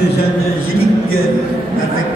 Angélique avec